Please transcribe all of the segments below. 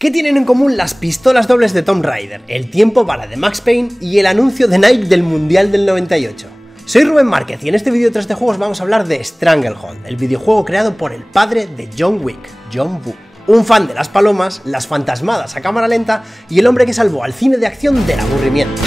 ¿Qué tienen en común las pistolas dobles de Tomb Raider, el tiempo bala de Max Payne y el anuncio de Nike del Mundial del 98? Soy Rubén Márquez y en este vídeo 3 de juegos vamos a hablar de Stranglehold, el videojuego creado por el padre de John Wick, John Woo. Un fan de las palomas, las fantasmadas a cámara lenta y el hombre que salvó al cine de acción del aburrimiento.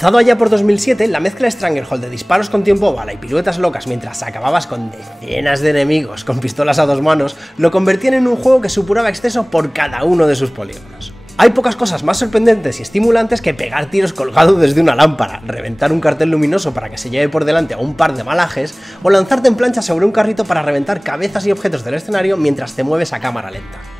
Lanzado allá por 2007, la mezcla Stranglehold de disparos con tiempo bala y piruetas locas mientras acababas con decenas de enemigos con pistolas a dos manos, lo convertían en un juego que supuraba exceso por cada uno de sus polígonos. Hay pocas cosas más sorprendentes y estimulantes que pegar tiros colgado desde una lámpara, reventar un cartel luminoso para que se lleve por delante a un par de malajes, o lanzarte en plancha sobre un carrito para reventar cabezas y objetos del escenario mientras te mueves a cámara lenta.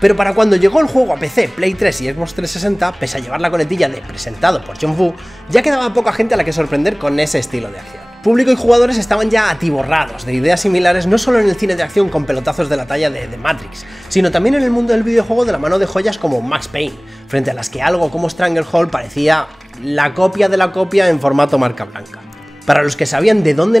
Pero para cuando llegó el juego a PC, Play 3 y Xbox 360, pese a llevar la coletilla de presentado por John Fu, ya quedaba poca gente a la que sorprender con ese estilo de acción. Público y jugadores estaban ya atiborrados de ideas similares no solo en el cine de acción con pelotazos de la talla de The Matrix, sino también en el mundo del videojuego de la mano de joyas como Max Payne, frente a las que algo como Stranglehold parecía la copia de la copia en formato marca blanca. Para los que sabían de dónde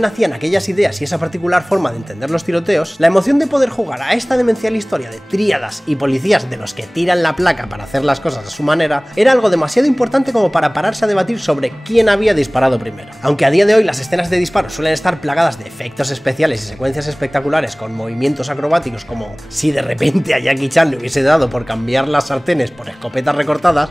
nacían aquellas ideas y esa particular forma de entender los tiroteos, la emoción de poder jugar a esta demencial historia de tríadas y policías de los que tiran la placa para hacer las cosas a su manera era algo demasiado importante como para pararse a debatir sobre quién había disparado primero. Aunque a día de hoy las escenas de disparo suelen estar plagadas de efectos especiales y secuencias espectaculares con movimientos acrobáticos como si de repente a Jackie Chan le hubiese dado por cambiar las sartenes por escopetas recortadas,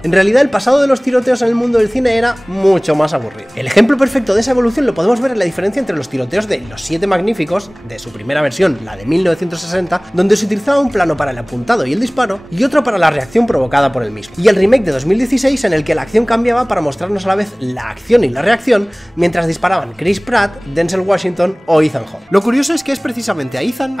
en realidad el pasado de los tiroteos en el mundo del cine era mucho más aburrido. El ejemplo perfecto de esa evolución lo podemos ver en la diferencia entre los tiroteos de Los Siete Magníficos, de su primera versión, la de 1960, donde se utilizaba un plano para el apuntado y el disparo, y otro para la reacción provocada por el mismo. Y el remake de 2016, en el que la acción cambiaba para mostrarnos a la vez la acción y la reacción, mientras disparaban Chris Pratt, Denzel Washington o Ethan Hawke. Lo curioso es que es precisamente a Ethan,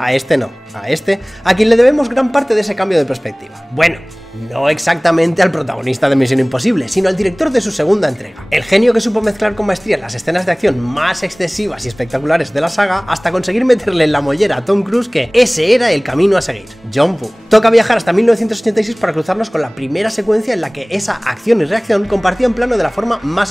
a este no, a este, a quien le debemos gran parte de ese cambio de perspectiva. Bueno, no exactamente al protagonista de Misión Imposible, sino al director de su segunda entrega. El genio que supo mezclar con maestría las escenas de acción más excesivas y espectaculares de la saga hasta conseguir meterle en la mollera a Tom Cruise que ese era el camino a seguir, John Woo. Toca viajar hasta 1986 para cruzarnos con la primera secuencia en la que esa acción y reacción compartían plano de la forma más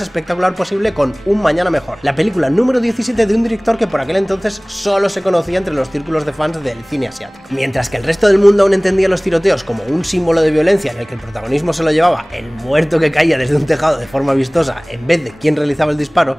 espectacular posible con Un Mañana Mejor, la película número 17 de un director que por aquel entonces solo se conocía entre los círculos de fans del cine asiático. Mientras que el resto del mundo aún entendía los tiroteos como un símbolo de violencia en el que el protagonismo se lo llevaba el muerto que caía desde un tejado de forma vistosa en vez de quien realizaba el disparo,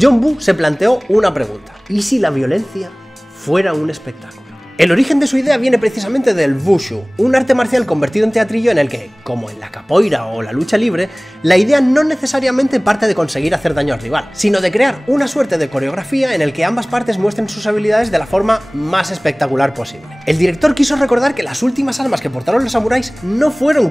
John Woo se planteó una pregunta. ¿Y si la violencia fuera un espectáculo? El origen de su idea viene precisamente del Wushu, un arte marcial convertido en teatrillo en el que, como en la capoeira o la lucha libre, la idea no necesariamente parte de conseguir hacer daño al rival, sino de crear una suerte de coreografía en el que ambas partes muestren sus habilidades de la forma más espectacular posible. El director quiso recordar que las últimas armas que portaron los samuráis no fueron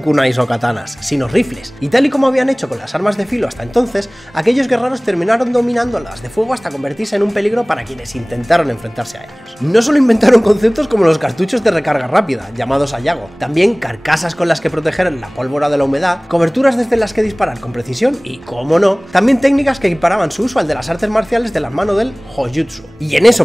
kunais o katanas, sino rifles, y tal y como habían hecho con las armas de filo hasta entonces, aquellos guerreros terminaron dominando las de fuego hasta convertirse en un peligro para quienes intentaron enfrentarse a ellos. No solo inventaron conceptos como los cartuchos de recarga rápida, llamados Ayago, también carcasas con las que proteger la pólvora de la humedad, coberturas desde las que disparar con precisión y, como no, también técnicas que equiparaban su uso al de las artes marciales de la mano del Hojutsu. Y en eso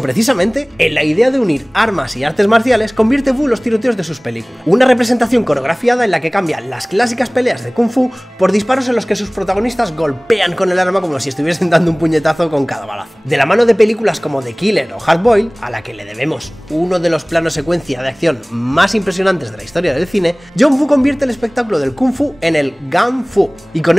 precisamente, en la idea de unir armas y artes marciales, convierte Wu los tiroteos de sus películas. Una representación coreografiada en la que cambia las clásicas peleas de Kung Fu por disparos en los que sus protagonistas golpean con el arma como si estuviesen dando un puñetazo con cada balazo. De la mano de películas como The Killer o Hard Boil, a la que le debemos uno de los planos secuencia de acción más impresionantes de la historia del cine, John Fu convierte el espectáculo del Kung Fu en el Gang Fu, y con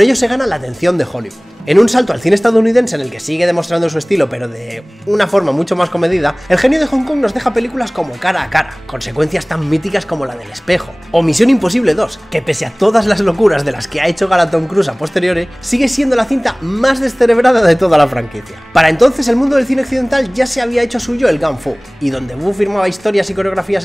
ello se gana la atención de Hollywood. En un salto al cine estadounidense en el que sigue demostrando su estilo, pero de una forma mucho más comedida, el genio de Hong Kong nos deja películas como Cara a Cara, con secuencias tan míticas como la del espejo, o Misión Imposible 2, que pese a todas las locuras de las que ha hecho Galatón Cruz a posteriori, sigue siendo la cinta más descerebrada de toda la franquicia. Para entonces el mundo del cine occidental ya se había hecho suyo el Fu, y donde Wu firmaba historias y coreografías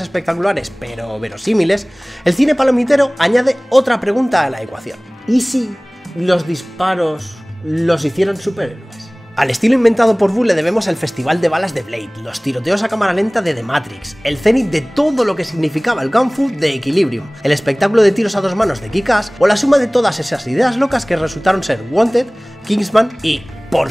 espectaculares, pero verosímiles, el cine palomitero añade otra pregunta a la ecuación. ¿Y si los disparos los hicieron superhéroes. Al estilo inventado por Wu le debemos el festival de balas de Blade, los tiroteos a cámara lenta de The Matrix, el cenit de todo lo que significaba el Fu de Equilibrium, el espectáculo de tiros a dos manos de Kick-Ass o la suma de todas esas ideas locas que resultaron ser Wanted, Kingsman y, por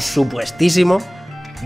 supuestísimo,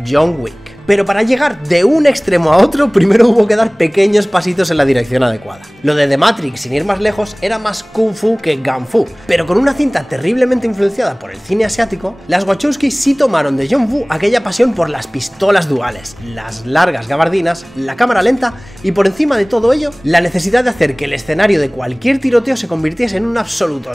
John Wick. Pero para llegar de un extremo a otro, primero hubo que dar pequeños pasitos en la dirección adecuada. Lo de The Matrix, sin ir más lejos, era más kung fu que gun fu, pero con una cinta terriblemente influenciada por el cine asiático, las Wachowski sí tomaron de John Woo aquella pasión por las pistolas duales, las largas gabardinas, la cámara lenta y por encima de todo ello, la necesidad de hacer que el escenario de cualquier tiroteo se convirtiese en un absoluto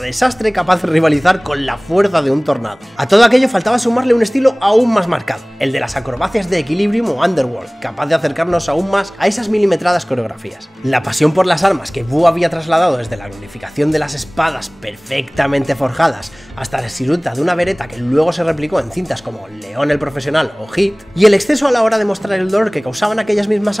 desastre capaz de rivalizar con la fuerza de un tornado. A todo aquello faltaba sumarle un estilo aún más marcado, el de las acrobacias de Equilibrium o Underworld, capaz de acercarnos aún más a esas milimetradas coreografías. La pasión por las armas que Wu había trasladado desde la glorificación de las espadas perfectamente forjadas hasta la silueta de una vereta que luego se replicó en cintas como León el Profesional o Hit, y el exceso a la hora de mostrar el dolor que causaban aquellas mismas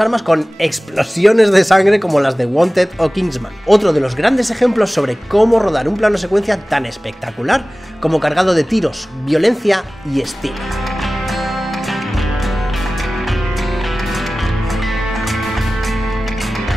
armas con explosiones de sangre como las de Wanted o Kingsman. Otro de los grandes ejemplos sobre cómo rodar un plano secuencia tan espectacular como cargado de tiros, violencia y estilo.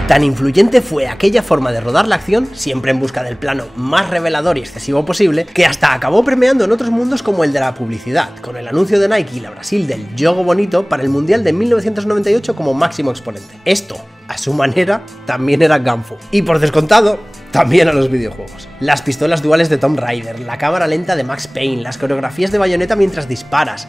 Tan influyente fue aquella forma de rodar la acción, siempre en busca del plano más revelador y excesivo posible, que hasta acabó premiando en otros mundos como el de la publicidad, con el anuncio de Nike y la Brasil del Yogo Bonito para el Mundial de 1998 como máximo exponente. Esto, a su manera, también era Gunfu. Y por descontado, también a los videojuegos. Las pistolas duales de Tomb Raider, la cámara lenta de Max Payne, las coreografías de bayoneta mientras disparas,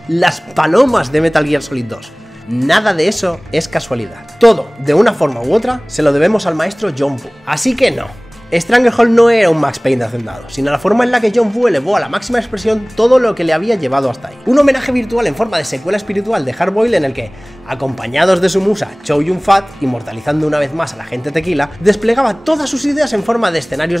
las palomas de Metal Gear Solid 2. Nada de eso es casualidad. Todo, de una forma u otra, se lo debemos al maestro John. Así que no, Stranglehold no era un Max Payne de hacendado, sino la forma en la que John Wu elevó a la máxima expresión todo lo que le había llevado hasta ahí. Un homenaje virtual en forma de secuela espiritual de Hardboil en el que, acompañados de su musa Chow Yun Fat, inmortalizando una vez más a la gente tequila, desplegaba todas sus ideas en forma de escenarios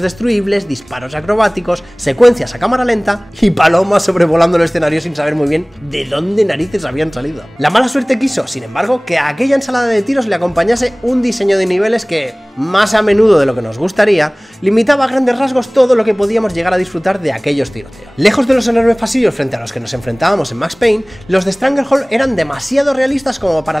destruibles, disparos acrobáticos, secuencias a cámara lenta y palomas sobrevolando el escenario sin saber muy bien de dónde narices habían salido. La mala suerte quiso, sin embargo, que a aquella ensalada de tiros le acompañase un diseño de niveles que, más a menudo de lo que nos gustaría, limitaba a grandes rasgos todo lo que podíamos llegar a disfrutar de aquellos tiroteos. Lejos de los enormes pasillos frente a los que nos enfrentábamos en Max Payne, los de Stranglehold eran demasiado realistas como para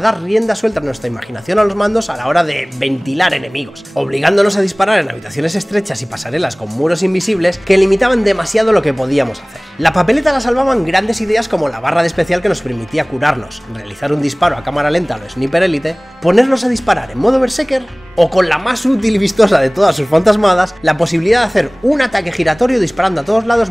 dar rienda suelta a nuestra imaginación a los mandos a la hora de ventilar enemigos, obligándonos a disparar en habitaciones estrechas y pasarelas con muros invisibles que limitaban demasiado lo que podíamos hacer. La papeleta la salvaban grandes ideas como la barra de especial que nos permitía curarnos, realizar un disparo a cámara lenta a lo Sniper Elite, ponernos a disparar en modo Berserker o con la más útil y vistosa de todas sus fantasmadas, la posibilidad de hacer un ataque giratorio disparando a todos lados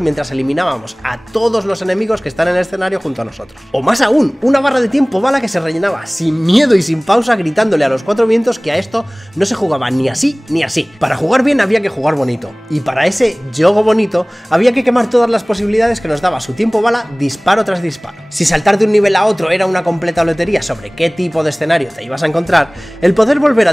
mientras eliminábamos a todos los enemigos que están en el escenario junto a nosotros. O más aún, una barra de tiempo bala que se rellenaba sin miedo y sin pausa gritándole a los cuatro vientos que a esto no se jugaba ni así ni así. Para jugar bien había que jugar bonito, y para ese juego bonito había que quemar todas las posibilidades que nos daba su tiempo bala disparo tras disparo. Si saltar de un nivel a otro era una completa lotería sobre qué tipo de escenario te ibas a encontrar, el poder volver a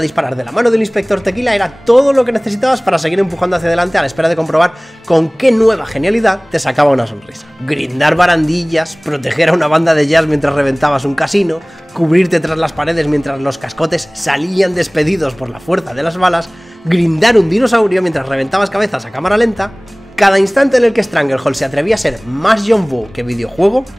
disparar de la mano del inspector Tequila era todo lo que necesitabas para seguir empujando hacia adelante a la espera de comprobar con qué nueva genialidad te sacaba una sonrisa. Grindar barandillas, proteger a una banda de jazz mientras reventabas un casino, cubrirte tras las paredes mientras los cascotes salían despedidos por la fuerza de las balas, grindar un dinosaurio mientras reventabas cabezas a cámara lenta, cada instante en el que Stranglehold se atrevía a ser más John Woo que videojuego,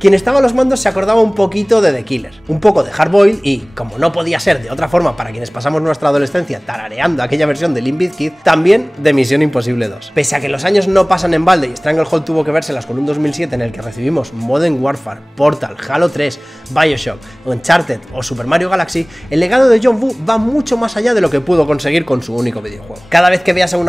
quien estaba a los mandos se acordaba un poquito de The Killer, un poco de Hardboiled y, como no podía ser de otra forma para quienes pasamos nuestra adolescencia tarareando aquella versión de Limp Bizkit, también de Misión Imposible 2. Pese a que los años no pasan en balde y Stranglehold tuvo que vérselas con un 2007 en el que recibimos Modern Warfare, Portal, Halo 3, Bioshock, Uncharted o Super Mario Galaxy, el legado de John Woo va mucho más allá de lo que pudo conseguir con su único videojuego. Cada vez que veas a un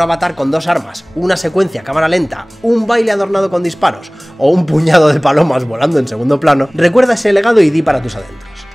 avatar con dos armas, una secuencia cámara lenta un baile adornado con disparos o un puñado de palomas volando en segundo plano, recuerda ese legado y di para tus adentros.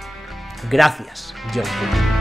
Gracias, John